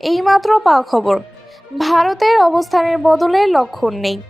এইমাত্র পাওয়া খবর। ভারতের অবস্থানের বদলের লক্ষণ নেই।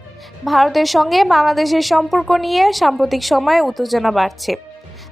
ভারতের সঙ্গে বাংলাদেশের সম্পর্ক নিয়ে সাম্প্রতিক সময়ে উত্তেজনা বাড়ছে।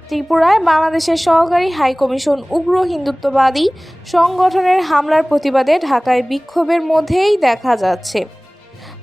ত্রিপুরায় বাংলাদেশের সহকারী হাইকমিশন উগ্র হিন্দুত্ববাদী সংগঠনের হামলার প্রতিবাদে ঢাকায় বিক্ষোভের মধ্যেই দেখা যাচ্ছে।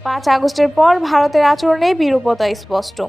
পাঁচ আগস্টের পর ভারতের আচরণে বিরূপতা স্পষ্ট।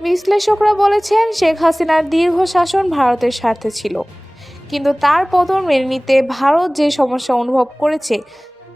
বিশ্লেষকরা বলেছেন, শেখ হাসিনার দীর্ঘ শাসন ভারতের স্বার্থে ছিল। কিন্তু তার পতন মেনে নিতে ভারত যে সমস্যা অনুভব করেছে,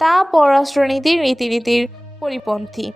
তা পররাষ্ট্রনীতির রীতিনীতির পরিপন্থী।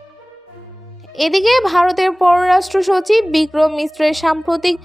এদিকে ভারতের পররাষ্ট্র সচিব বিক্রম মিশ্রের সাম্প্রতিক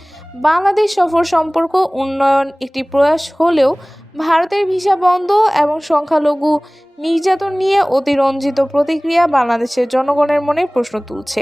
বাংলাদেশ সফর সম্পর্ক উন্নয়ন একটি প্রয়াস হলেও ভারতের ভিসা বন্ধ এবং সংখ্যালঘু নির্যাতন নিয়ে অতিরঞ্জিত প্রতিক্রিয়া বাংলাদেশের জনগণের মনে প্রশ্ন তুলছে।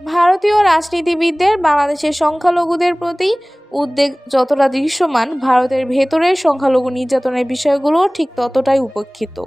ভারতীয় রাজনীতিবিদদের বাংলাদেশের সংখ্যালঘুদের প্রতি উদ্বেগ যতটা দৃশ্যমান, ভারতের ভেতরের সংখ্যালঘু নির্যাতনের বিষয়গুলো ঠিক ততটাই উপেক্ষিত।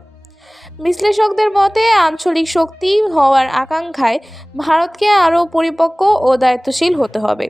বিশ্লেষকদের মতে, আঞ্চলিক শক্তি হওয়ার আকাঙ্ক্ষায় ভারতকে আরও পরিপক্ক ও দায়িত্বশীল হতে হবে।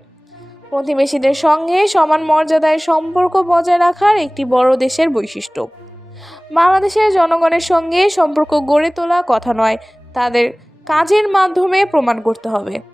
প্রতিবেশীদের সঙ্গে সমান মর্যাদায় সম্পর্ক বজায় রাখার একটি বড় দেশের বৈশিষ্ট্য। বাংলাদেশের জনগণের সঙ্গে সম্পর্ক গড়ে তোলা কথা নয়, তাদের কাজের মাধ্যমে প্রমাণ করতে হবে।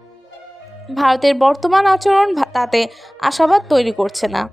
ভারতের বর্তমান আচরণ তাতে আশাবাদ তৈরি করছে না।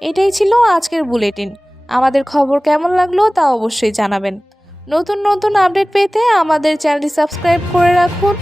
এটাই ছিল আজকের বুলেটিন। আমাদের খবর কেমন লাগল তা অবশ্যই জানাবেন। নতুন নতুন আপডেট পেতে আমাদের চ্যানেলটি সাবস্ক্রাইব করে রাখুন।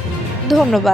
ধন্যবাদ।